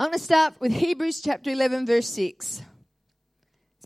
I'm going to start with Hebrews chapter 11, verse 6.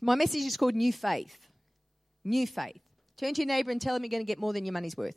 My message is called New Faith. New Faith. Turn to your neighbor and tell him you're going to get more than your money's worth.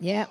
Yeah.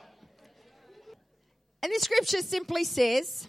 And the scripture simply says,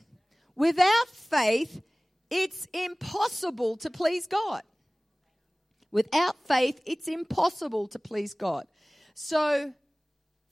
without faith, it's impossible to please God. Without faith, it's impossible to please God. So,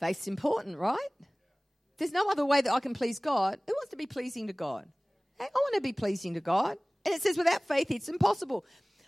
faith's important, right? There's no other way that I can please God. Who wants to be pleasing to God? I want to be pleasing to God. And it says, without faith, it's impossible.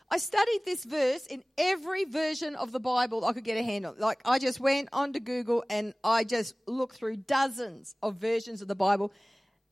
I studied this verse in every version of the Bible I could get a hand on. Like, I just went onto Google and I just looked through dozens of versions of the Bible.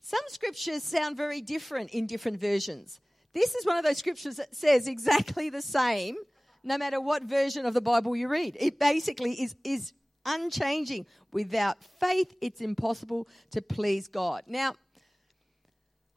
Some scriptures sound very different in different versions. This is one of those scriptures that says exactly the same no matter what version of the Bible you read. It basically is, is unchanging. Without faith, it's impossible to please God. Now,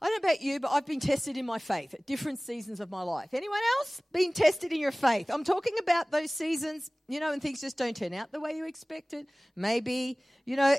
I don't know about you, but I've been tested in my faith at different seasons of my life. Anyone else been tested in your faith? I'm talking about those seasons, you know, when things just don't turn out the way you expected. Maybe, you know,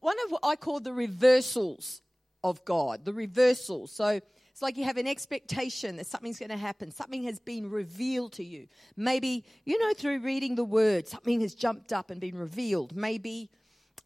one of what I call the reversals of God, the reversals. So it's like you have an expectation that something's going to happen, something has been revealed to you. Maybe, you know, through reading the word, something has jumped up and been revealed. Maybe,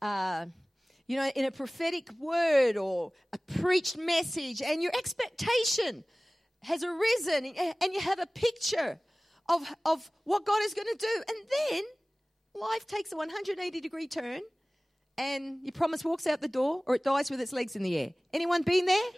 uh, you know, in a prophetic word or a preached message, and your expectation has arisen, and you have a picture of, of what God is going to do. And then life takes a 180 degree turn, and your promise walks out the door, or it dies with its legs in the air. Anyone been there?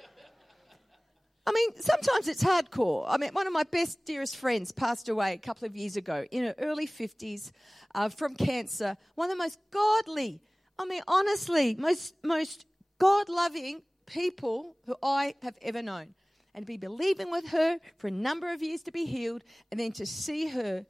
I mean, sometimes it's hardcore. I mean, one of my best, dearest friends passed away a couple of years ago in her early 50s uh, from cancer. One of the most godly, I mean, honestly, most, most God loving people who I have ever known. And be believing with her for a number of years to be healed, and then to see her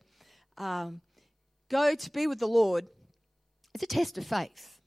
um, go to be with the Lord, it's a test of faith.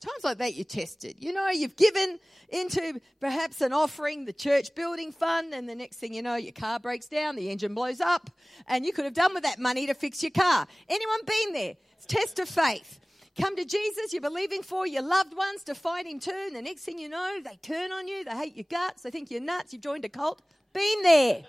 Times like that, you're tested. You know, you've given into perhaps an offering, the church building fund, and the next thing you know, your car breaks down, the engine blows up, and you could have done with that money to fix your car. Anyone been there? It's test of faith come to Jesus, you're believing for your loved ones to find Him too. And the next thing you know, they turn on you, they hate your guts, they think you're nuts, you've joined a cult. Been there.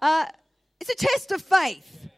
Uh, it's a test of faith.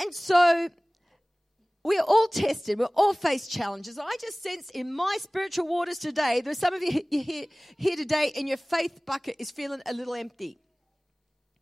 And so we are all tested, we're all face challenges. I just sense in my spiritual waters today, there's some of you here, here today, and your faith bucket is feeling a little empty.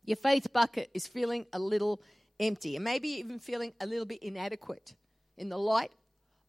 Your faith bucket is feeling a little empty, and maybe even feeling a little bit inadequate in the light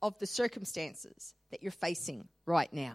of the circumstances that you're facing right now.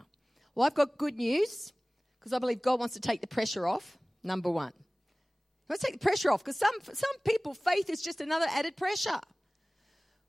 Well, I've got good news because I believe God wants to take the pressure off, number one. He wants to take the pressure off because some, some people, faith is just another added pressure.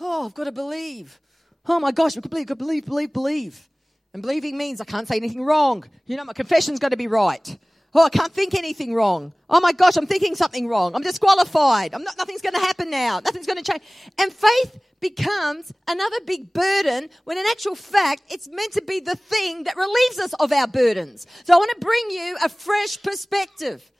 Oh, I've got to believe. Oh my gosh, I've believe, got believe, believe, believe. And believing means I can't say anything wrong. You know, my confession's got to be right. Oh, I can't think anything wrong. Oh my gosh, I'm thinking something wrong. I'm disqualified. I'm not, nothing's going to happen now. Nothing's going to change. And faith becomes another big burden when in actual fact it's meant to be the thing that relieves us of our burdens. So I want to bring you a fresh perspective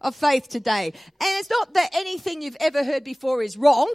of faith today. And it's not that anything you've ever heard before is wrong,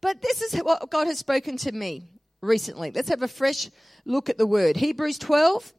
but this is what God has spoken to me recently. Let's have a fresh look at the word. Hebrews 12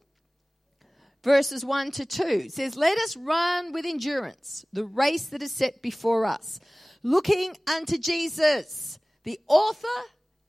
verses 1 to 2 says, Let us run with endurance the race that is set before us, looking unto Jesus, the author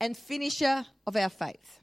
and finisher of our faith.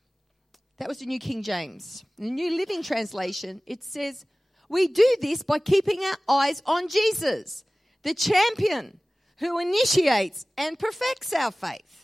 That was the New King James. In the New Living Translation, it says, We do this by keeping our eyes on Jesus, the champion who initiates and perfects our faith.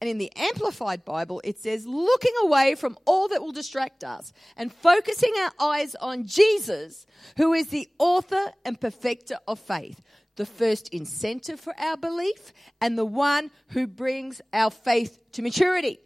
And in the Amplified Bible, it says, looking away from all that will distract us and focusing our eyes on Jesus, who is the author and perfecter of faith, the first incentive for our belief, and the one who brings our faith to maturity.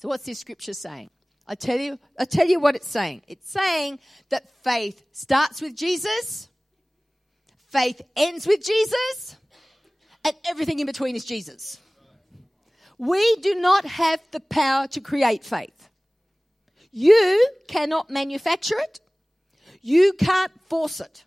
So, what's this scripture saying? I tell you, I tell you what it's saying. It's saying that faith starts with Jesus, faith ends with Jesus, and everything in between is Jesus. We do not have the power to create faith. You cannot manufacture it. You can't force it.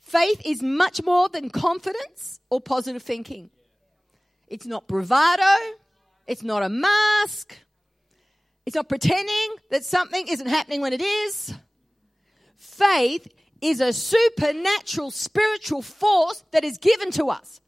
Faith is much more than confidence or positive thinking. It's not bravado. It's not a mask. It's not pretending that something isn't happening when it is. faith is a supernatural spiritual force that is given to us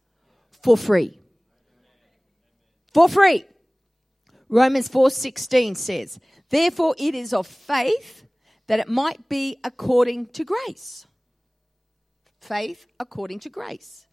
for free. For free. Romans 4:16 says, "Therefore it is of faith that it might be according to grace." Faith according to grace.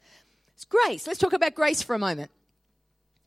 It's grace. Let's talk about grace for a moment.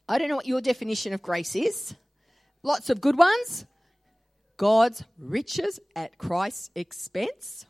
I don't know what your definition of grace is. Lots of good ones. God's riches at Christ's expense.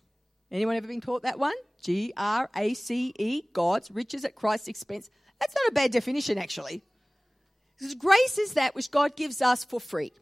Anyone ever been taught that one? G R A C E, God's riches at Christ's expense. That's not a bad definition, actually. Because grace is that which God gives us for free.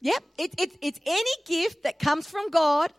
Yep, it, it, it's any gift that comes from God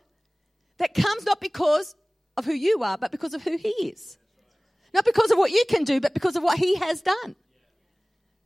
that comes not because of who you are, but because of who He is. Not because of what you can do, but because of what He has done.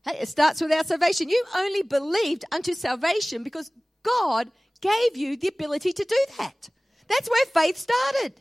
Hey, it starts with our salvation. You only believed unto salvation because God gave you the ability to do that. That's where faith started.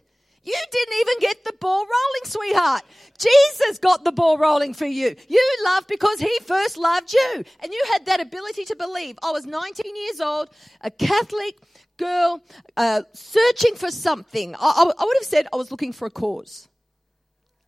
You didn't even get the ball rolling, sweetheart. Jesus got the ball rolling for you. You loved because he first loved you. And you had that ability to believe. I was 19 years old, a Catholic girl, uh, searching for something. I, I, I would have said I was looking for a cause.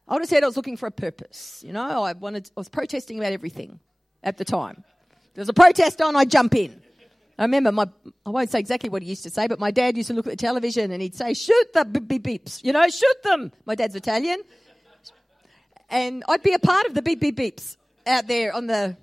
I would have said I was looking for a purpose. You know, I wanted, I was protesting about everything at the time. There's a protest on, I jump in. I remember my, I won't say exactly what he used to say, but my dad used to look at the television and he'd say, shoot the beep beeps, you know, shoot them. My dad's Italian. And I'd be a part of the beep beep beeps out there on the,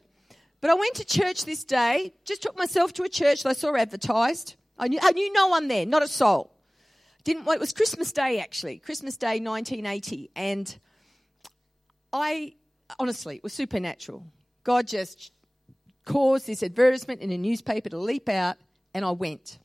but I went to church this day, just took myself to a church that I saw advertised. I knew, I knew no one there, not a soul. Didn't, well, it was Christmas Day actually, Christmas Day 1980. And I, honestly, it was supernatural. God just caused this advertisement in a newspaper to leap out, and I went.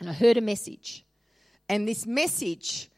And I heard a message. And this message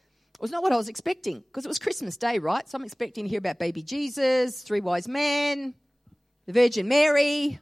was not what I was expecting because it was Christmas Day, right? So I'm expecting to hear about baby Jesus, three wise men, the Virgin Mary.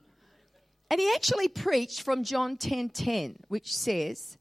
And he actually preached from John 10:10, 10, 10, which says,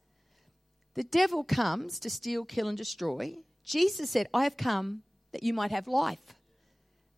"The devil comes to steal, kill and destroy. Jesus said, "I have come that you might have life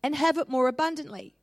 and have it more abundantly."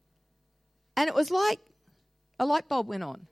And it was like a light bulb went on.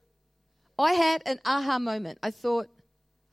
I had an aha moment. I thought,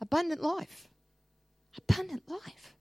abundant life. Abundant life.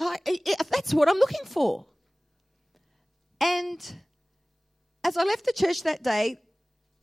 Like, that's what I'm looking for. And as I left the church that day,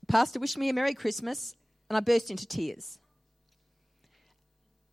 Pastor wished me a Merry Christmas, and I burst into tears.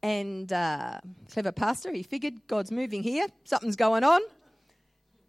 And uh, clever pastor, he figured God's moving here, something's going on.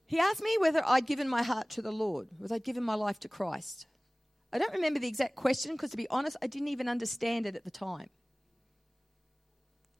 He asked me whether I'd given my heart to the Lord, whether I'd given my life to Christ. I don't remember the exact question because, to be honest, I didn't even understand it at the time.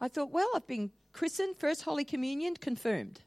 I thought, well, I've been christened, First Holy Communion, confirmed.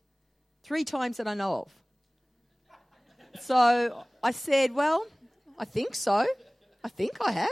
Three times that I know of. so I said, well, I think so. I think I have.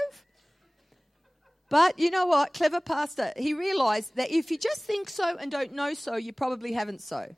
But you know what? Clever pastor, he realized that if you just think so and don't know so, you probably haven't so.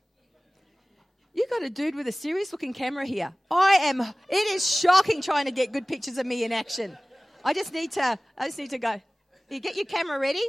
You got a dude with a serious looking camera here. I am, it is shocking trying to get good pictures of me in action. I just need to, I just need to go. You get your camera ready?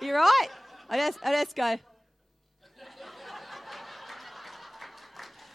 You right? I just, I just go.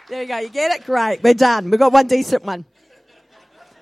There you go. You get it? Great. We're done. We've got one decent one.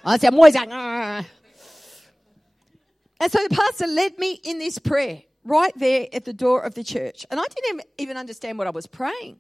I said, I'm always like, Argh. and so the pastor led me in this prayer right there at the door of the church. And I didn't even understand what I was praying.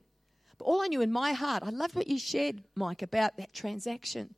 But all I knew in my heart, I loved what you shared, Mike, about that transaction.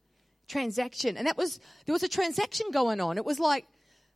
Transaction. And that was, there was a transaction going on. It was like,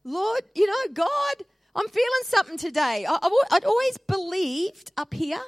Lord, you know, God, I'm feeling something today. I, would always believed up here.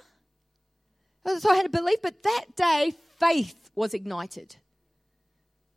Uh, so I had a belief, but that day, faith was ignited.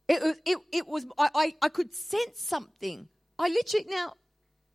It was, it, it was I, I, I could sense something. I literally, now,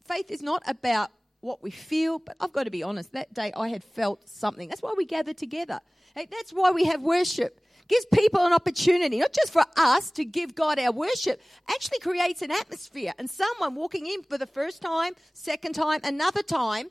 faith is not about what we feel, but I've got to be honest, that day I had felt something. That's why we gather together. That's why we have worship. Gives people an opportunity, not just for us to give God our worship, actually creates an atmosphere. And someone walking in for the first time, second time, another time,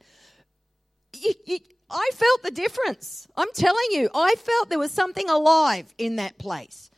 you, you, I felt the difference. I'm telling you, I felt there was something alive in that place.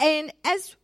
And as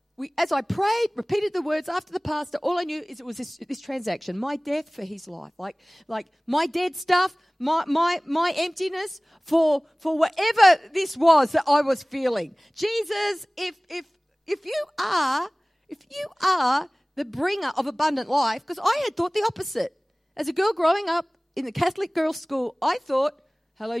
we, as I prayed, repeated the words after the pastor, all I knew is it was this, this transaction, my death for his life. Like, like my dead stuff, my, my, my emptiness for, for whatever this was that I was feeling. Jesus, if, if, if you are, if you are the bringer of abundant life, because I had thought the opposite. As a girl growing up, in the Catholic girls' school, I thought, hello,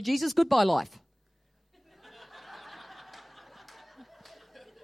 Jesus, goodbye, life.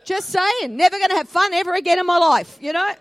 Just saying, never going to have fun ever again in my life, you know?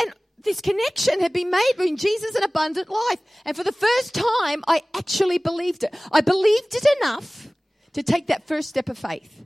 And this connection had been made between Jesus and abundant life. And for the first time, I actually believed it. I believed it enough to take that first step of faith.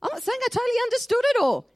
I'm not saying I totally understood it all.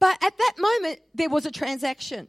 But at that moment, there was a transaction.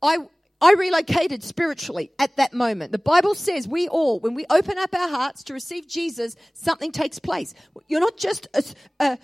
I, I relocated spiritually at that moment. The Bible says we all, when we open up our hearts to receive Jesus, something takes place. You're not just a, a,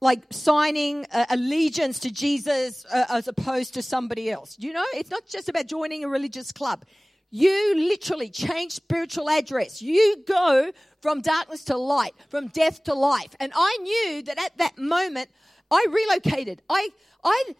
like signing allegiance to Jesus uh, as opposed to somebody else. You know, it's not just about joining a religious club. You literally change spiritual address. You go from darkness to light, from death to life. And I knew that at that moment, I relocated. I, I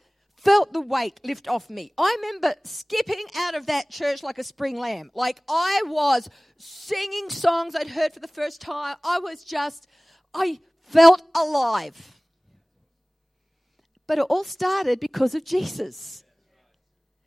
felt the weight lift off me. I remember skipping out of that church like a spring lamb. Like I was singing songs I'd heard for the first time. I was just, I felt alive. But it all started because of Jesus.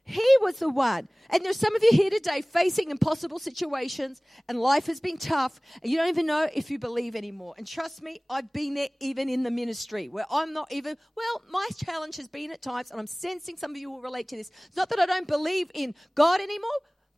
He was the one. And there's some of you here today facing impossible situations, and life has been tough, and you don't even know if you believe anymore. And trust me, I've been there even in the ministry where I'm not even, well, my challenge has been at times, and I'm sensing some of you will relate to this. It's not that I don't believe in God anymore,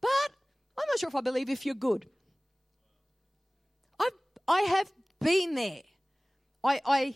but I'm not sure if I believe if you're good. I've, I have been there. I, I,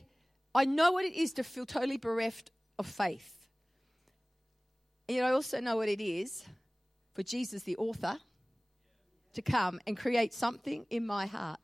I know what it is to feel totally bereft of faith. And I also know what it is for Jesus, the author, to come and create something in my heart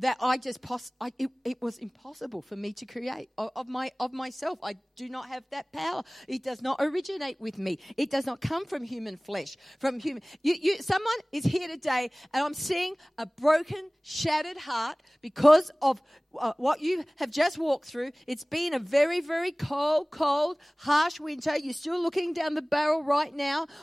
that I just I, it, it, was impossible for me to create of, of, my of myself. I do not have that power. It does not originate with me. It does not come from human flesh. From human, you, you, someone is here today, and I'm seeing a broken, shattered heart because of uh, what you have just walked through. It's been a very, very cold, cold, harsh winter. You're still looking down the barrel right now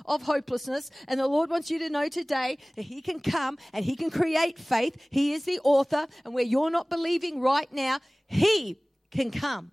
of hopelessness. And the Lord wants you to know today that He can come and He can create faith. He is the author. And where you're not believing right now, He can come.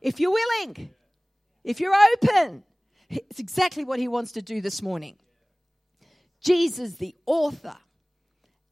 If you're willing, if you're open, it's exactly what He wants to do this morning. Jesus, the author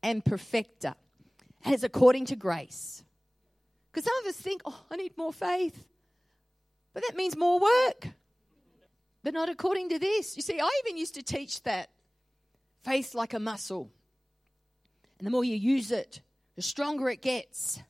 and perfecter, has according to grace because some of us think, oh, I need more faith. But that means more work. But not according to this. You see, I even used to teach that faith like a muscle. And the more you use it, the stronger it gets.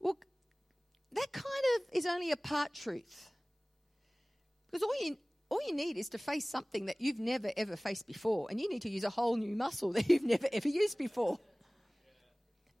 Well, that kind of is only a part truth. Because all you, all you need is to face something that you've never ever faced before. And you need to use a whole new muscle that you've never ever used before.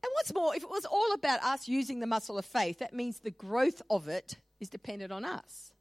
And what's more, if it was all about us using the muscle of faith, that means the growth of it is dependent on us.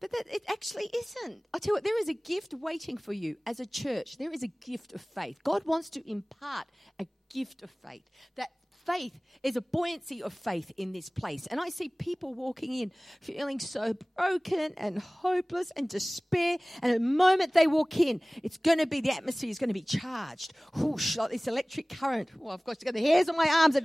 But that it actually isn't. I tell you what, there is a gift waiting for you as a church. There is a gift of faith. God wants to impart a gift of faith that faith is a buoyancy of faith in this place. And I see people walking in feeling so broken and hopeless and despair. And the moment they walk in, it's going to be the atmosphere is going to be charged. Whoosh, like this electric current. Oh, I've got to go. the hairs on my arms have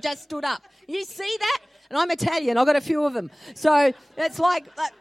just stood up. You see that? And I'm Italian. I've got a few of them. So it's like, like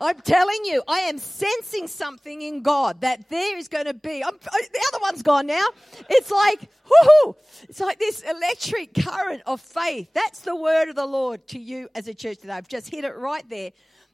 I'm telling you, I am sensing something in God that there is going to be. I'm, oh, the other one's gone now. It's like, whoo It's like this electric current of faith. That's the word of the Lord to you as a church today. I've just hit it right there.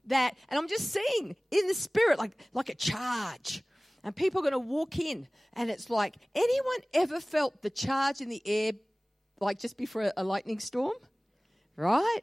That, and I'm just seeing in the spirit like, like a charge. And people are going to walk in, and it's like, anyone ever felt the charge in the air, like just before a, a lightning storm? Right?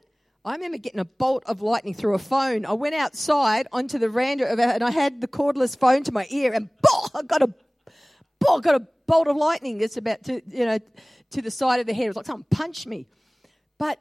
I remember getting a bolt of lightning through a phone. I went outside onto the veranda of and I had the cordless phone to my ear, and boom, I got a, boom, I got a bolt of lightning. It's about to, you know, to the side of the head. It was like someone punched me. But,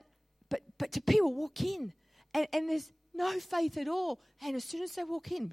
but, but to people walk in, and, and there's no faith at all. And as soon as they walk in,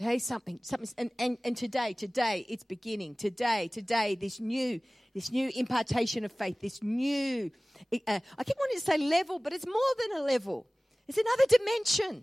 hey, something, something, and, and, and today, today, it's beginning. Today, today, this new, this new impartation of faith, this new uh, I keep wanting to say level, but it's more than a level. It's another dimension.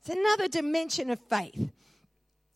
It's another dimension of faith.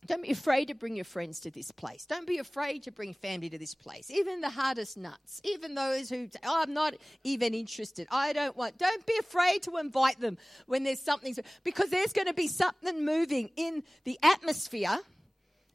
Don't be afraid to bring your friends to this place. Don't be afraid to bring family to this place. Even the hardest nuts, even those who, say, oh, I'm not even interested. I don't want. Don't be afraid to invite them when there's something, because there's going to be something moving in the atmosphere,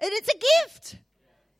and it's a gift.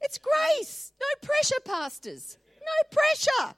It's grace. No pressure, pastors. No pressure.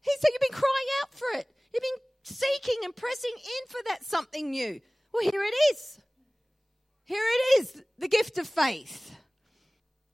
He said, You've been crying out for it. You've been seeking and pressing in for that something new. Well, here it is. Here it is the gift of faith.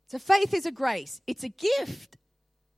So, faith is a grace, it's a gift.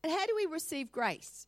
And how do we receive grace?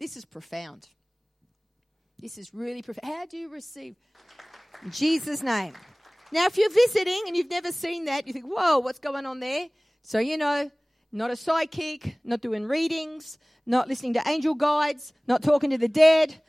This is profound. This is really profound. How do you receive? In Jesus' name. Now, if you're visiting and you've never seen that, you think, whoa, what's going on there? So, you know, not a psychic, not doing readings, not listening to angel guides, not talking to the dead.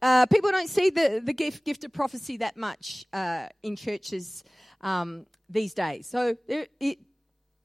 Uh, people don't see the, the gift, gift of prophecy that much uh, in churches um, these days. So it, it,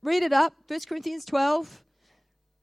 read it up, 1 Corinthians 12.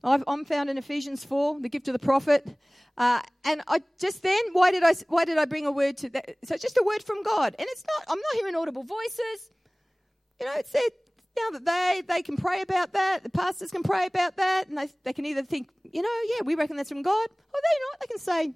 i am found in Ephesians 4, the gift of the prophet. Uh, and I just then, why did I why did I bring a word to that? So it's just a word from God, and it's not. I'm not hearing audible voices. You know, it's said now that they they can pray about that. The pastors can pray about that, and they they can either think, you know, yeah, we reckon that's from God, or they're not. They can say, no,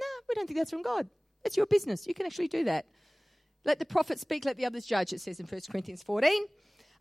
nah, we don't think that's from God. It's your business. You can actually do that. Let the prophet speak, let the others judge, it says in 1 Corinthians 14.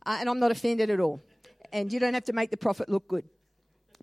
Uh, and I'm not offended at all. And you don't have to make the prophet look good.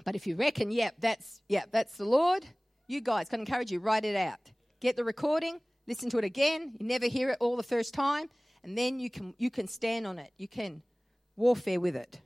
But if you reckon, yeah, that's, yeah, that's the Lord, you guys, can encourage you, write it out. Get the recording, listen to it again. You never hear it all the first time. And then you can, you can stand on it. You can warfare with it.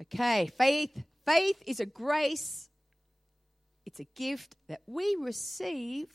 Okay, faith. Faith is a grace, it's a gift that we receive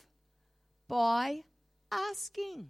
by asking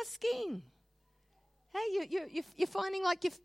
asking. Hey, you, you, you're finding like you've,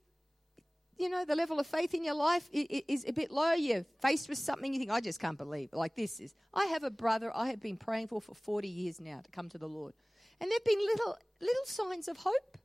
you know, the level of faith in your life is a bit low. You're faced with something you think, I just can't believe. Like this is. I have a brother I have been praying for for 40 years now to come to the Lord. And there have been little, little signs of hope,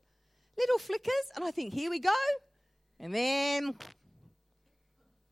little flickers. And I think, here we go. And then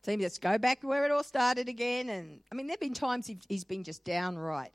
seems just go back where it all started again. And I mean, there have been times he's been just downright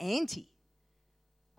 anti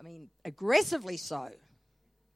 I mean, aggressively so,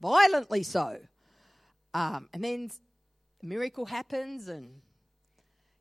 violently so. Um, and then a miracle happens, and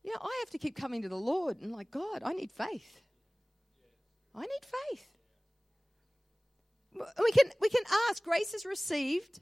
you know, I have to keep coming to the Lord and like, God, I need faith. I need faith. We can we can ask. Grace is received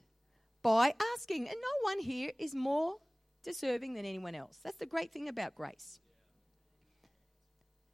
by asking, and no one here is more deserving than anyone else. That's the great thing about grace.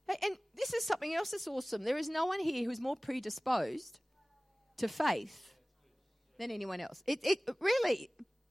And this is something else that's awesome. There is no one here who is more predisposed to faith than anyone else. It, it really,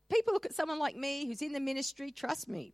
people look at someone like me who's in the ministry, trust me,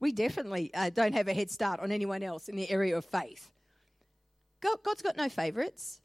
we definitely uh, don't have a head start on anyone else in the area of faith. God, God's got no favourites.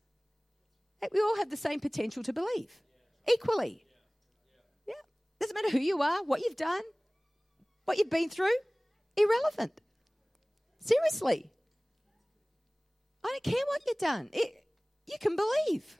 We all have the same potential to believe, equally. Yeah. Doesn't matter who you are, what you've done, what you've been through, irrelevant. Seriously. I don't care what you've done. It, you can believe.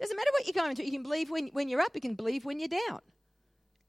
Doesn't matter what you're going through. You can believe when, when you're up, you can believe when you're down.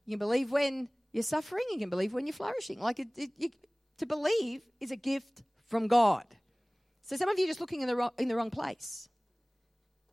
You can believe when you're suffering, you can believe when you're flourishing. Like it, it, you, to believe is a gift from God. So some of you are just looking in the, wrong, in the wrong place.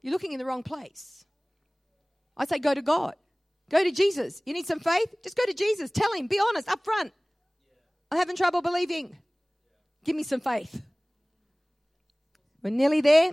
You're looking in the wrong place. I say go to God. Go to Jesus. You need some faith? Just go to Jesus. Tell him. Be honest, up front. I'm having trouble believing. Give me some faith. We're nearly there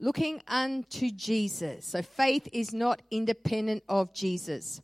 looking unto Jesus. So faith is not independent of Jesus.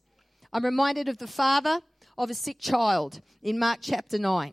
I'm reminded of the father of a sick child in Mark chapter 9.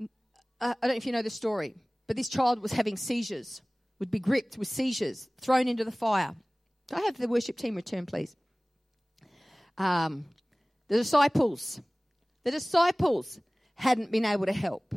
Uh, I don't know if you know the story, but this child was having seizures, would be gripped with seizures, thrown into the fire. Do I have the worship team return, please? Um, the disciples, the disciples hadn't been able to help.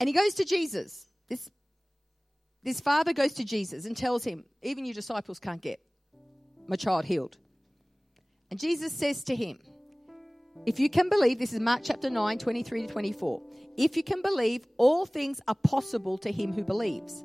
And he goes to Jesus. This this father goes to Jesus and tells him, Even your disciples can't get my child healed. And Jesus says to him, If you can believe, this is Mark chapter 9, 23 to 24. If you can believe, all things are possible to him who believes.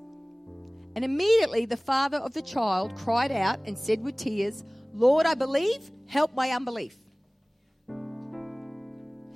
And immediately the father of the child cried out and said with tears, Lord, I believe, help my unbelief.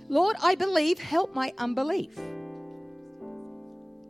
Lord, I believe, help my unbelief.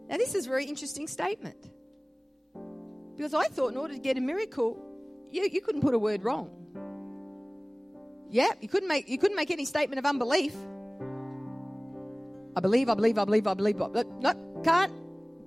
Now, this is a very interesting statement. Because I thought in order to get a miracle, you, you couldn't put a word wrong. Yeah, you couldn't make you couldn't make any statement of unbelief. I believe, I believe, I believe, I believe. But no, can't.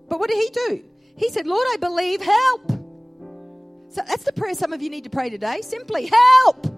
But what did he do? He said, Lord, I believe, help. So that's the prayer some of you need to pray today. Simply, help.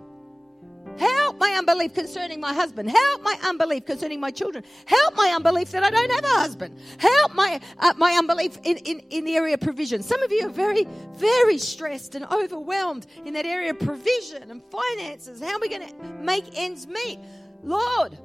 Help my unbelief concerning my husband. Help my unbelief concerning my children. Help my unbelief that I don't have a husband. Help my, uh, my unbelief in, in, in the area of provision. Some of you are very, very stressed and overwhelmed in that area of provision and finances. How are we going to make ends meet? Lord,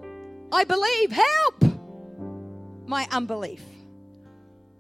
I believe. Help my unbelief.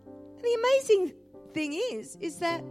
And the amazing thing is, is that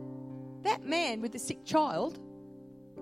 that man with the sick child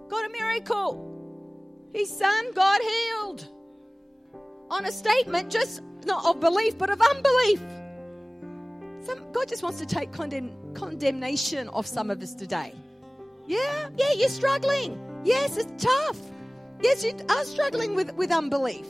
got a miracle. His son got healed on a statement just not of belief, but of unbelief. Some, God just wants to take condemn, condemnation off some of us today. Yeah, yeah, you're struggling. Yes, it's tough. Yes, you are struggling with, with unbelief.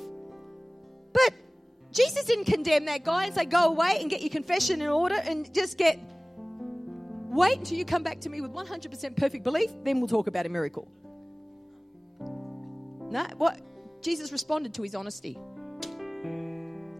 But Jesus didn't condemn that guy and say, go away and get your confession in order and just get. Wait until you come back to me with 100% perfect belief, then we'll talk about a miracle. No, what? Jesus responded to his honesty.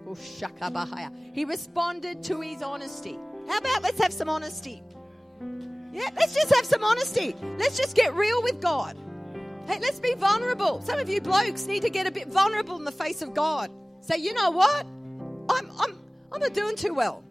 Oh, he responded to his honesty. How about let's have some honesty? Yeah, let's just have some honesty. Let's just get real with God. Hey, let's be vulnerable. Some of you blokes need to get a bit vulnerable in the face of God. Say, you know what? I'm, I'm, I'm not doing too well.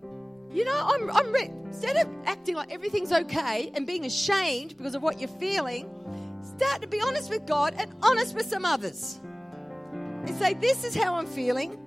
You know, I'm, I'm re- instead of acting like everything's okay and being ashamed because of what you're feeling, Start to be honest with God and honest with some others. And say, This is how I'm feeling.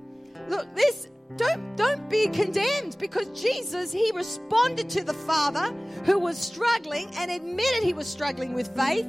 Look, this don't don't be condemned because Jesus he responded to the father who was struggling and admitted he was struggling with faith.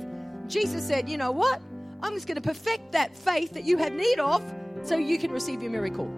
Jesus said, "You know what? I'm just going to perfect that faith that you have need of so you can receive your miracle."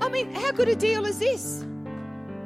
I mean, how good a deal is this?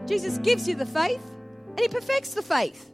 Jesus gives you the faith and he perfects the faith.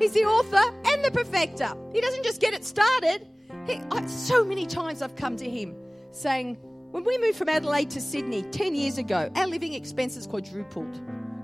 He's the author and the perfecter. He doesn't just get it started. He, I, so many times I've come to him saying, when we moved from Adelaide to Sydney 10 years ago, our living expenses quadrupled.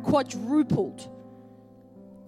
Quadrupled.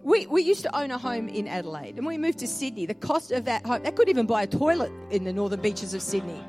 We, we used to own a home in Adelaide, and we moved to Sydney. The cost of that home, they couldn't even buy a toilet in the northern beaches of Sydney.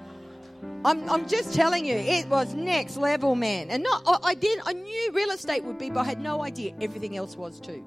I'm, I'm just telling you, it was next level, man. And not, I, I did, I knew real estate would be, but I had no idea everything else was too.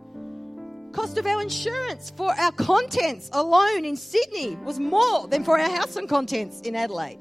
Cost of our insurance for our contents alone in Sydney was more than for our house and contents in Adelaide.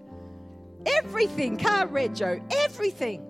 Everything, car rego, everything.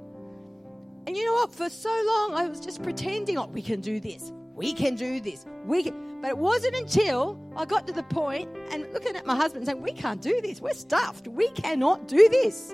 And you know what? For so long, I was just pretending, like, we can do this. We can do this. We can. But it wasn't until I got to the point and looking at my husband saying, We can't do this. We're stuffed. We cannot do this.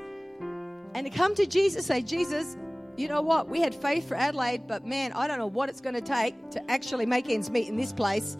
And to come to Jesus, say, Jesus, you know what? We had faith for Adelaide, but man, I don't know what it's going to take to actually make ends meet in this place.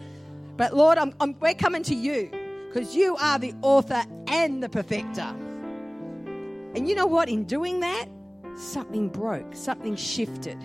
But Lord, I'm, I'm, we're coming to you because you are the author and the perfecter. And you know what? In doing that, something broke, something shifted,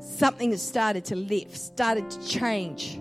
something has started to lift, started to change.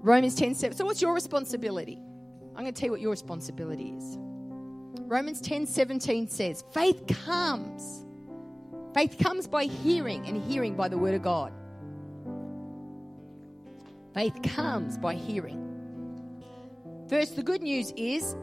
Romans 10 7. So, what's your responsibility? I'm going to tell you what your responsibility is. Romans 10 17 says, faith comes. Faith comes by hearing, and hearing by the word of God. Faith comes by hearing. First, the good news is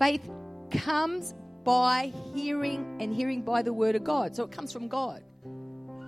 faith comes by hearing, and hearing by the word of God. So it comes from God.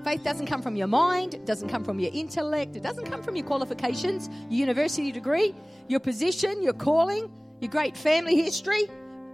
Faith doesn't come from your mind, it doesn't come from your intellect, it doesn't come from your qualifications, your university degree, your position, your calling, your great family history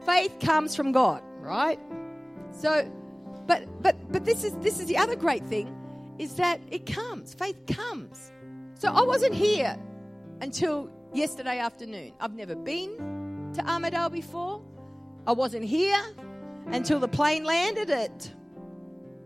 faith comes from God, right? So, but but but this is this is the other great thing is that it comes. Faith comes. So I wasn't here until yesterday afternoon. I've never been to Armadale before. I wasn't here until the plane landed at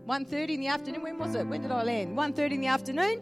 1.30 in the afternoon. When was it? When did I land? 1.30 in the afternoon.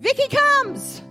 Vicky comes.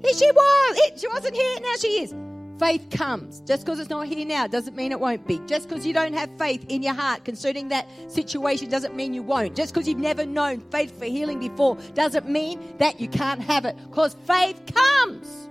Here she was. She wasn't here. Now she is. Faith comes. Just because it's not here now doesn't mean it won't be. Just because you don't have faith in your heart concerning that situation doesn't mean you won't. Just because you've never known faith for healing before doesn't mean that you can't have it. Because faith comes.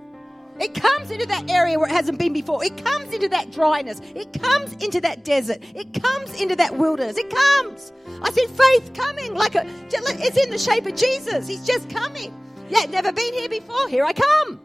It comes into that area where it hasn't been before. It comes into that dryness. It comes into that desert. It comes into that wilderness. It comes. I see faith coming like a, it's in the shape of Jesus. He's just coming. Yeah, never been here before. Here I come.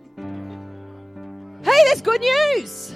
Hey, that's good news.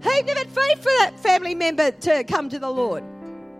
Hey, never had faith for that family member to come to the Lord.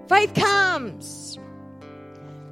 Faith comes.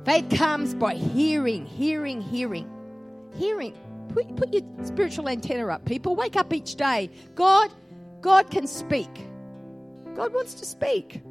Faith comes by hearing, hearing, hearing, hearing. Put, put your spiritual antenna up, people. Wake up each day. God, God can speak. God wants to speak.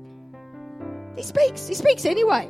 He speaks. He speaks anyway.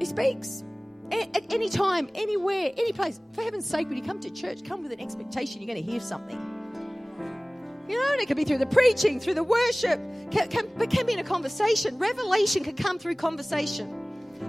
He speaks. At any time, anywhere, any place. For heaven's sake, when you come to church, come with an expectation you're going to hear something. You know, and it can be through the preaching, through the worship, can, can, but can be in a conversation. Revelation can come through conversation.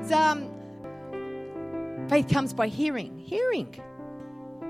So, um, faith comes by hearing. Hearing.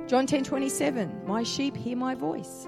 John 10 27, my sheep hear my voice.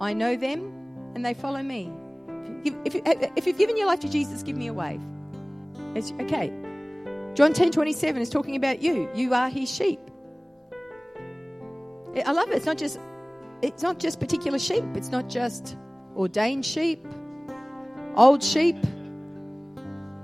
I know them and they follow me. If, if, if you've given your life to Jesus, give me a wave. It's, okay. John 10 27 is talking about you. You are his sheep. I love it. It's not just it's not just particular sheep. It's not just ordained sheep, old sheep.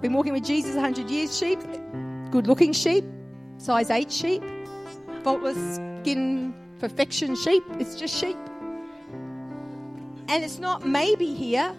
Been walking with Jesus 100 years sheep, good looking sheep, size 8 sheep, faultless skin perfection sheep. It's just sheep. And it's not maybe here.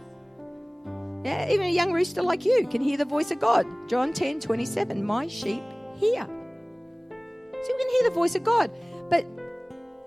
Yeah, even a young rooster like you can hear the voice of God. John 10 27. My sheep hear. So we can hear the voice of God. But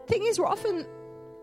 thing is, we're often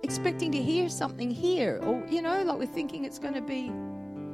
expecting to hear something here, or you know, like we're thinking it's going to be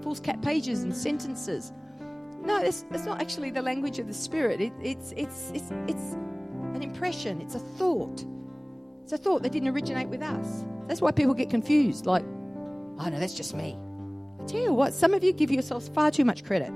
foolscap pages and sentences. No, it's, that's not actually the language of the Spirit. It, it's, it's, it's, it's an impression, it's a thought. It's a thought that didn't originate with us. That's why people get confused. Like, oh no, that's just me. I tell you what, some of you give yourselves far too much credit.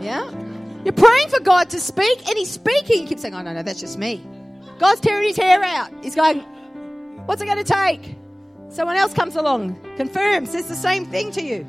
yeah? You're praying for God to speak, and He's speaking. You keep saying, oh no, no, that's just me. God's tearing his hair out. He's going, What's it going to take? Someone else comes along, confirms, says the same thing to you.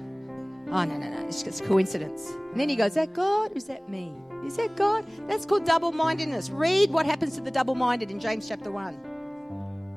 Oh, no, no, no, it's just coincidence. And then he goes, Is that God or is that me? Is that God? That's called double mindedness. Read what happens to the double minded in James chapter 1.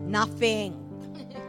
Nothing.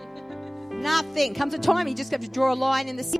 Nothing. Comes a time you just have to draw a line in the sea.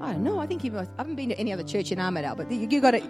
I don't know. I think you I haven't been to any other church in Armadale, but you, you got it.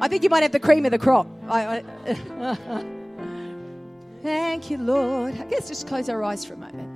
I think you might have the cream of the crop. I, I, Thank you, Lord. I guess just close our eyes for a moment.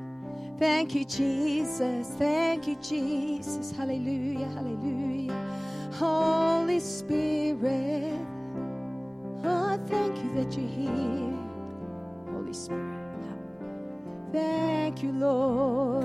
Thank you, Jesus. Thank you, Jesus. Hallelujah. Hallelujah. Holy Spirit. Oh, thank you that you're here. Holy Spirit. Thank you, Lord.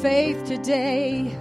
Faith today.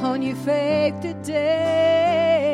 Oh, new faith today.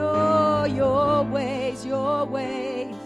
Oh, your ways, your ways.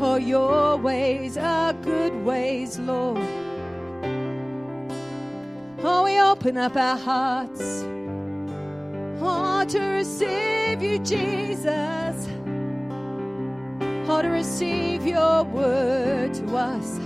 Oh, your ways are good ways, Lord. Oh, we open up our hearts. Oh, to receive you, Jesus. Oh, to receive your word to us,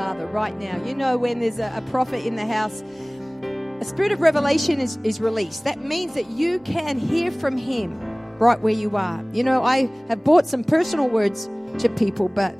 Father, right now. You know, when there's a, a prophet in the house, a spirit of revelation is, is released. That means that you can hear from him right where you are. You know, I have brought some personal words to people, but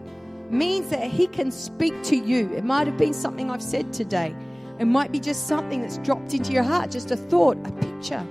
means that he can speak to you. It might have been something I've said today. It might be just something that's dropped into your heart, just a thought, a picture.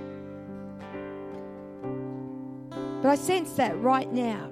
But I sense that right now,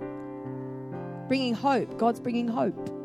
bringing hope. God's bringing hope.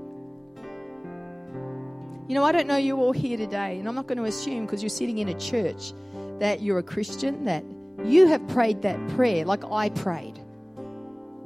You know, I don't know you all here today, and I'm not going to assume because you're sitting in a church that you're a Christian, that you have prayed that prayer like I prayed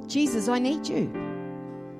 Jesus, I need you.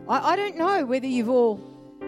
I, I don't know whether you've all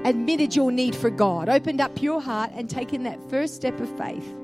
admitted your need for God, opened up your heart, and taken that first step of faith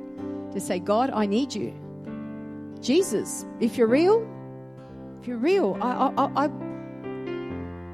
to say, God, I need you. Jesus, if you're real, if you're real, I, I, I,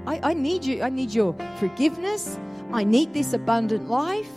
I, I need you. I need your forgiveness. I need this abundant life.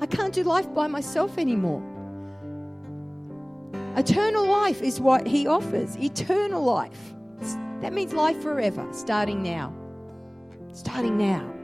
I can't do life by myself anymore. Eternal life is what He offers. Eternal life. That means life forever, starting now. Starting now.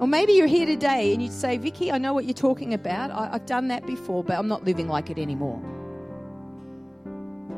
Or maybe you're here today and you'd say, Vicky, I know what you're talking about. I, have done that before, but I'm not living like it anymore.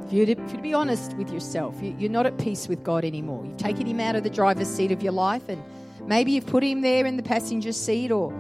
If you're to, to be honest with yourself, you, you're not at peace with God anymore. You've taken Him out of the driver's seat of your life, and maybe you've put Him there in the passenger seat or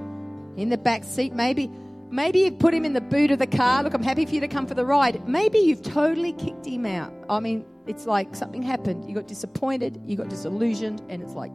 in the back seat. Maybe, maybe you've put Him in the boot of the car. Look, I'm happy for you to come for the ride. Maybe you've totally kicked Him out. I mean, it's like something happened. You got disappointed, you got disillusioned, and it's like,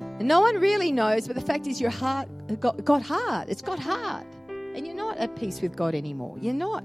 and no one really knows, but the fact is your heart got, got hard. It's got hard. And you're not at peace with God anymore. You're not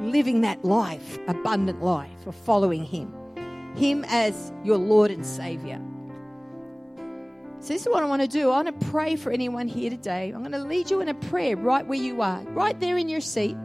living that life, abundant life of following Him. Him as your Lord and Savior. So, this is what I want to do. I want to pray for anyone here today. I'm going to lead you in a prayer right where you are, right there in your seat.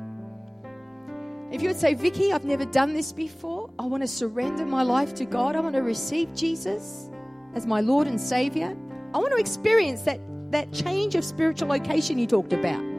If you would say, Vicky, I've never done this before, I want to surrender my life to God. I want to receive Jesus as my Lord and Savior. I want to experience that, that change of spiritual location you talked about.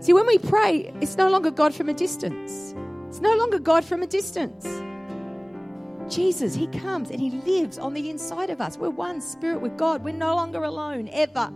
See, when we pray, it's no longer God from a distance. It's no longer God from a distance. Jesus, He comes and He lives on the inside of us. We're one spirit with God. We're no longer alone, ever.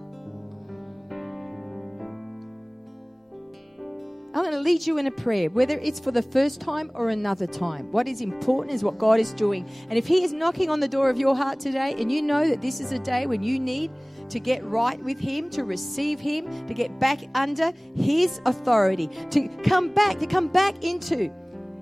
I'm going to lead you in a prayer, whether it's for the first time or another time. What is important is what God is doing. And if He is knocking on the door of your heart today and you know that this is a day when you need to get right with Him, to receive Him, to get back under His authority, to come back, to come back into,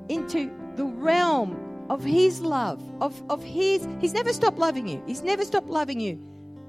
into the realm of His love, of, of His. He's never stopped loving you. He's never stopped loving you.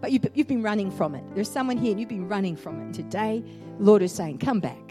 But you've, you've been running from it. There's someone here and you've been running from it. And today, Lord is saying, Come back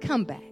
come back.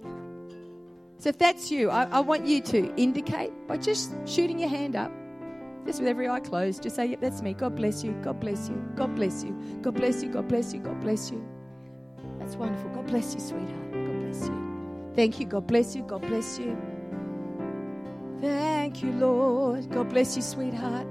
So if that's you, I, I, want you to indicate by just shooting your hand up, just with every eye closed. Just say, Yep, that's me. God bless you. God bless you. God bless you. God bless you. God bless you. God bless you. That's wonderful. God bless you, sweetheart. God bless you. Thank you. God bless you. God bless you. Thank you, Lord. God bless you, sweetheart.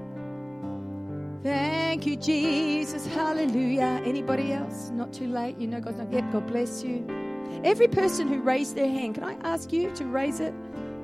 Thank you, Jesus. Hallelujah. Anybody else? Not too late. You know God's not. Yep. God bless you. Every person who raised their hand, can I ask you to raise it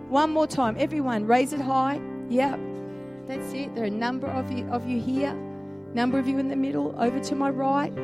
one more time? Everyone, raise it high. Yep. That's it. There are a number of you, of you here, number of you in the middle, over to my right.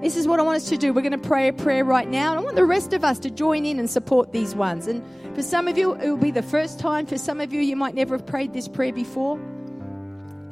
This is what I want us to do. We're going to pray a prayer right now. And I want the rest of us to join in and support these ones. And for some of you, it will be the first time. For some of you, you might never have prayed this prayer before.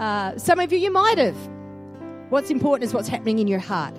Uh, some of you, you might have. What's important is what's happening in your heart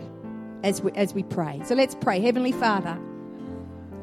as we, as we pray. So let's pray. Heavenly Father,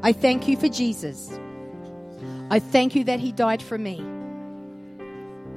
I thank you for Jesus. I thank you that he died for me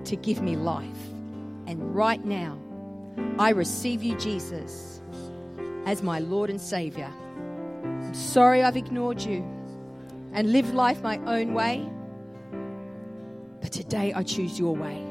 to give me life. And right now, I receive you, Jesus, as my Lord and Savior. I'm sorry I've ignored you and lived life my own way, but today I choose your way.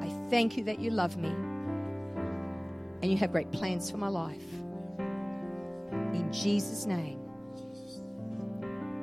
I thank you that you love me and you have great plans for my life. In Jesus' name.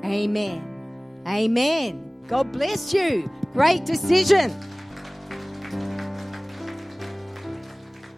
Amen. Amen. God bless you. Great decision.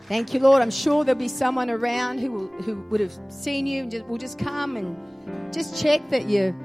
Thank you, Lord. I'm sure there'll be someone around who will, who would have seen you and just, will just come and just check that you,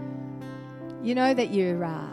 you know, that you're uh,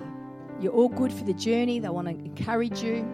you're all good for the journey. They want to encourage you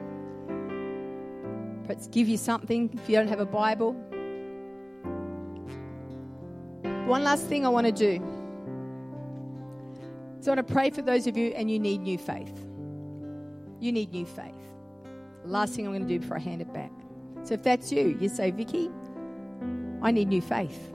perhaps give you something if you don't have a Bible. One last thing I want to do. So I want to pray for those of you and you need new faith. You need new faith. last thing I'm going to do before I hand it back. So if that's you, you say, Vicky, I need new faith.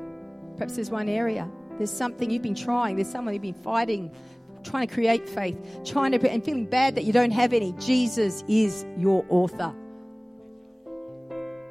Perhaps there's one area. There's something you've been trying. There's someone you've been fighting, trying to create faith, trying to, and feeling bad that you don't have any. Jesus is your author.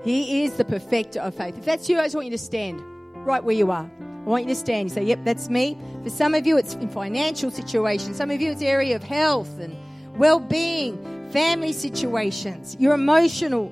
He is the perfecter of faith. If that's you, I just want you to stand right where you are. I want you to stand. You say, Yep, that's me. For some of you, it's in financial situations. Some of you, it's area of health and well being, family situations, your emotional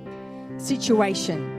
situation.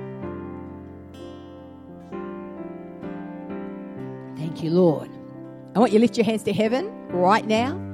Thank you, Lord. I want you to lift your hands to heaven right now.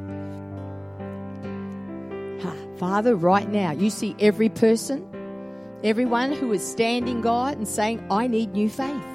Father, right now, you see every person, everyone who is standing, God, and saying, I need new faith.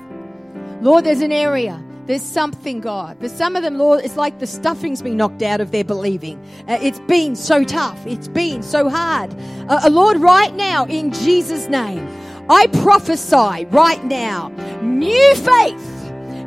Lord, there's an area. There's something, God. There's some of them, Lord, it's like the stuffing's been knocked out of their believing. Uh, it's been so tough. It's been so hard. Uh, uh, Lord, right now, in Jesus' name, I prophesy right now new faith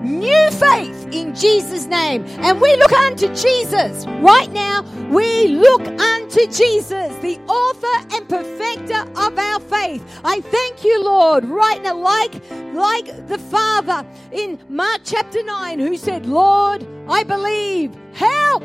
new faith in Jesus' name. And we look unto Jesus. Right now, we look unto Jesus, the author and perfecter of our faith. I thank you, Lord, right now, like, like the Father in Mark chapter 9, who said, Lord, I believe, help.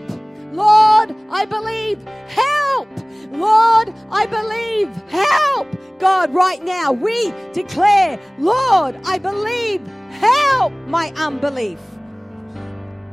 Lord, I believe, help. Lord, I believe, help. God, right now, we declare, Lord, I believe, help my unbelief.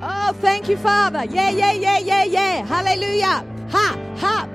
Oh, thank you, Father. Yeah, yeah, yeah, yeah, yeah. Hallelujah. Ha, ha.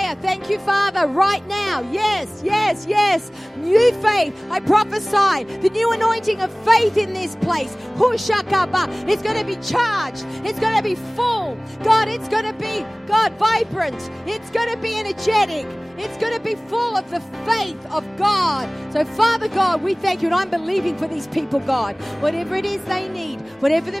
Thank you, Father, right now. Yes, yes, yes. New faith. I prophesy the new anointing of faith in this place. Hushakaba. It's going to be charged. It's going to be full. God, it's going to be, God, vibrant. It's going to be energetic. It's going to be full of the faith of God. So, Father God, we thank you. And I'm believing for these people, God. Whatever it is they need, whatever the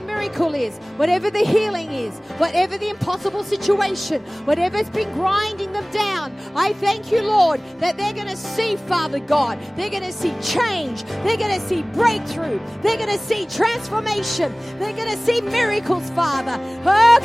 miracle is, whatever the healing is, whatever the impossible situation, whatever's been grinding them down, I thank you, Lord, that they're going to see, Father God. They're going to see change. They're going to see breakthrough. They're going to see transformation. They're going to see miracles, Father. Oh,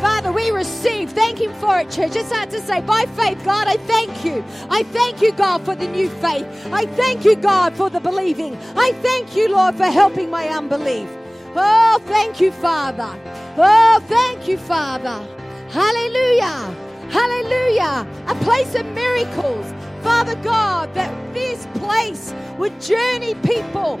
Father, we receive. Thank Him for it, church. Just had to say, by faith, God, I thank you. I thank you, God, for the new faith. I thank you, God, for the believing. I thank you, Lord, for helping my unbelief. Oh, thank you, Father. Oh, thank you, Father. Hallelujah. Hallelujah. A place of miracles. Father God, that this place would journey people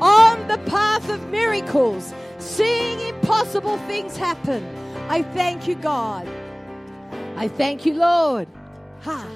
on the path of miracles, seeing impossible things happen. I thank you, God. I thank you, Lord. Ha.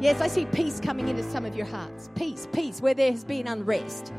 Yes, I see peace coming into some of your hearts. Peace, peace, where there has been unrest,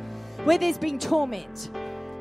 where there's been torment.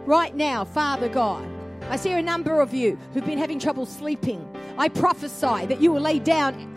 Right now, Father God, I see a number of you who've been having trouble sleeping. I prophesy that you will lay down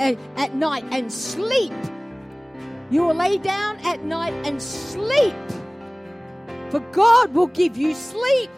eh, at night and sleep. You will lay down at night and sleep. For God will give you sleep.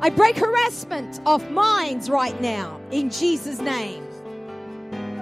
I break harassment off minds right now in Jesus' name.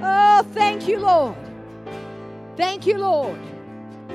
Oh, thank you, Lord. Thank you, Lord.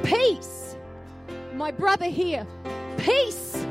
Peace. My brother here, peace.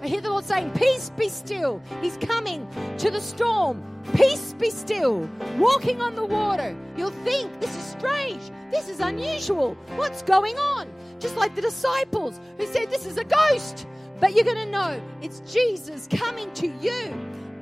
I hear the Lord saying, Peace be still. He's coming to the storm. Peace be still. Walking on the water. You'll think, This is strange. This is unusual. What's going on? Just like the disciples who said, This is a ghost. But you're going to know it's Jesus coming to you,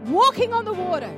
walking on the water,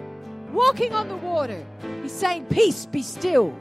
walking on the water. He's saying, Peace, be still.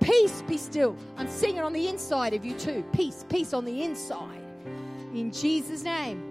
Peace, be still. I'm seeing it on the inside of you too. Peace, peace on the inside. In Jesus' name.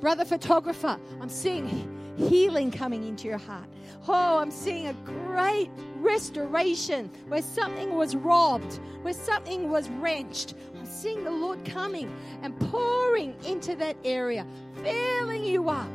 Brother photographer, I'm seeing healing coming into your heart. Oh, I'm seeing a great restoration where something was robbed, where something was wrenched, I'm seeing the Lord coming and pouring into that area, filling you up,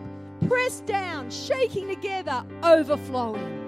pressed down, shaking together, overflowing.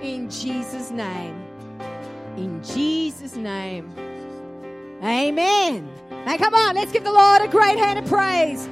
In Jesus' name. In Jesus' name. Amen. Now, come on, let's give the Lord a great hand of praise.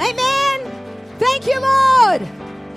Amen. Thank you, Lord.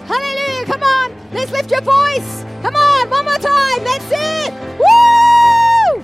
Hallelujah. Come on, let's lift your voice. Come on, one more time. That's it. Woo!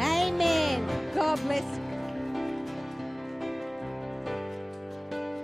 Amen. God bless.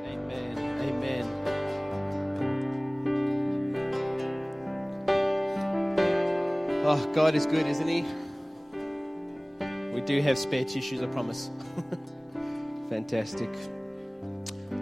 Amen. Amen. Oh, God is good, isn't He? Do have spare tissues, I promise. Fantastic.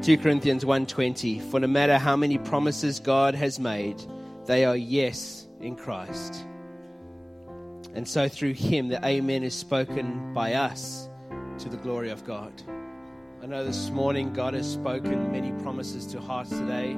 2 Corinthians 1:20 For no matter how many promises God has made, they are yes in Christ. And so through him, the Amen is spoken by us to the glory of God. I know this morning God has spoken many promises to hearts today.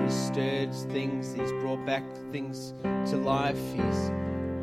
He's stirred things, He's brought back things to life. He's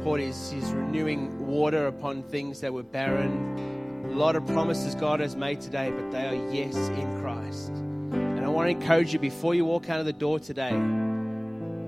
He's renewing water upon things that were barren. A lot of promises God has made today, but they are yes in Christ. And I want to encourage you before you walk out of the door today,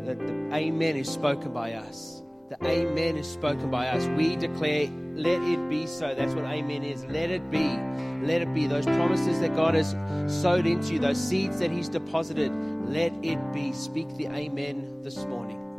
that the amen is spoken by us. The amen is spoken by us. We declare, let it be so. That's what amen is. Let it be. Let it be. Those promises that God has sowed into you, those seeds that He's deposited, let it be. Speak the amen this morning.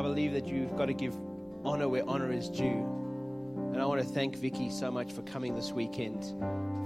I believe that you've got to give honor where honor is due. And I want to thank Vicky so much for coming this weekend,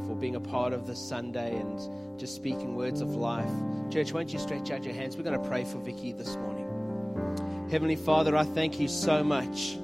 for being a part of this Sunday and just speaking words of life. Church, won't you stretch out your hands? We're going to pray for Vicky this morning. Heavenly Father, I thank you so much.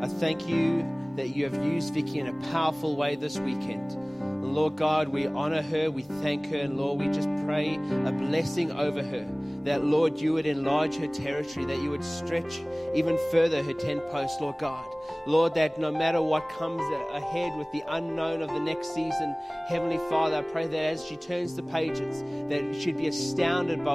I thank you that you have used Vicky in a powerful way this weekend. Lord God, we honor her, we thank her, and Lord, we just pray a blessing over her. That, Lord, you would enlarge her territory, that you would stretch even further her tent post, Lord God. Lord, that no matter what comes ahead with the unknown of the next season, Heavenly Father, I pray that as she turns the pages, that she'd be astounded by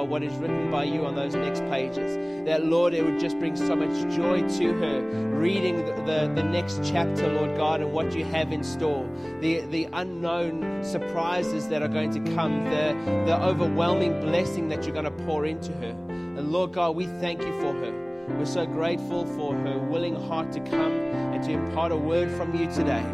what is written by you on those next pages. That, Lord, it would just bring so much joy to her reading the, the, the next chapter, Lord God, and what you have in store. The, the unknown surprises that are going to come, the, the overwhelming blessing that you're going to pour into her. And Lord God, we thank you for her. We're so grateful for her willing heart to come and to impart a word from you today.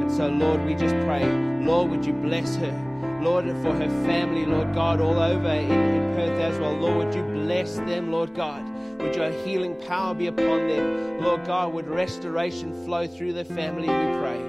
And so, Lord, we just pray, Lord, would you bless her? Lord, for her family, Lord God, all over in, in Perth as well. Lord, would you bless them, Lord God? Would your healing power be upon them? Lord God, would restoration flow through their family, we pray.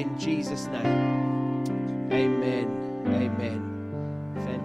In Jesus' name. Amen. Amen.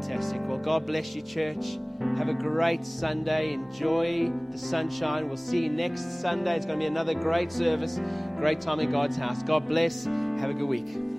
Fantastic. Well, God bless you, church. Have a great Sunday. Enjoy the sunshine. We'll see you next Sunday. It's going to be another great service, great time in God's house. God bless. Have a good week.